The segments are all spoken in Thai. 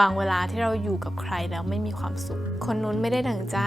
บางเวลาที่เราอยู่กับใครแล้วไม่มีความสุข คนนู้นไม่ได้ดั่งใจ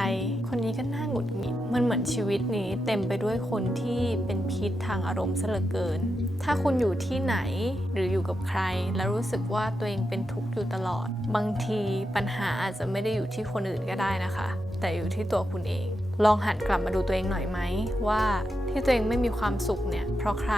คนนี้ก็น่าหงุดหงิด มันเหมือนชีวิตนี้เต็มไปด้วยคนที่เป็นพิษทางอารมณ์ซะเหลือเกิน ถ้าคุณอยู่ที่ไหนหรืออยู่กับใคร แล้วรู้สึกว่าตัวเองเป็นทุกข์อยู่ตลอด บางทีปัญหาอาจจะไม่ได้อยู่ที่คนอื่นก็ได้นะคะ แต่อยู่ที่ตัวคุณเอง ลองหันกลับมาดูตัวเองหน่อยไหมว่าที่ตัวเองไม่มีความสุขเนี่ยเพราะใคร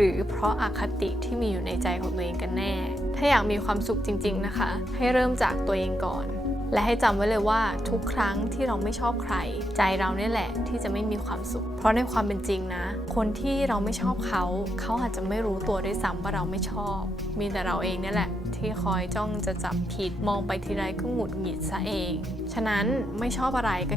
หรือเพราะอาคติที่มีอยู่ในใจของตัวเองกันแน่ ถ้าอยากมีความสุขจริง ๆนะคะ ให้เริ่มจากตัวเองก่อน และให้จำไว้เลยว่าทุกครั้งที่เราไม่ชอบใคร ใจเราเนี่ยแหละที่จะไม่มีความสุข เพราะในความเป็นจริงนะ คนที่เราไม่ชอบเขา เขาอาจจะไม่รู้ตัวด้วยซ้ำว่าเราไม่ชอบ มีแต่เราเองเนี่ยแหละที่คอยจ้องจะจับผิดมองไปทีไรก็หงุดหงิดซะเอง ฉะนั้นไม่ชอบอะไรก็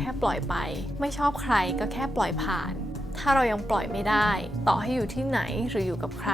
แค่ปล่อยไป ไม่ชอบใครก็แค่ปล่อยผ่าน ถ้าเรายังปล่อยไม่ได้ ต่อให้อยู่ที่ไหนหรืออยู่กับใคร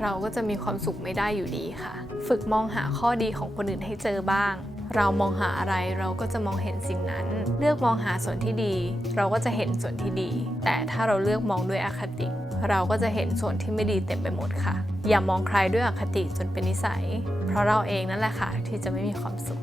เราก็จะมีความสุขไม่ได้อยู่ดีค่ะ ฝึกมองหาข้อดีของคนอื่นให้เจอบ้าง เรามองหาอะไรเราก็จะมองเห็นสิ่งนั้น เลือกมองหาส่วนที่ดี เราก็จะเห็นส่วนที่ดี แต่ถ้าเราเลือกมองด้วยอคติ เราก็จะเห็นส่วนที่ไม่ดีเต็มไปหมดค่ะ อย่ามองใครด้วยอคติจนเป็นนิสัย เพราะเราเองนั่นแหละค่ะที่จะไม่มีความสุข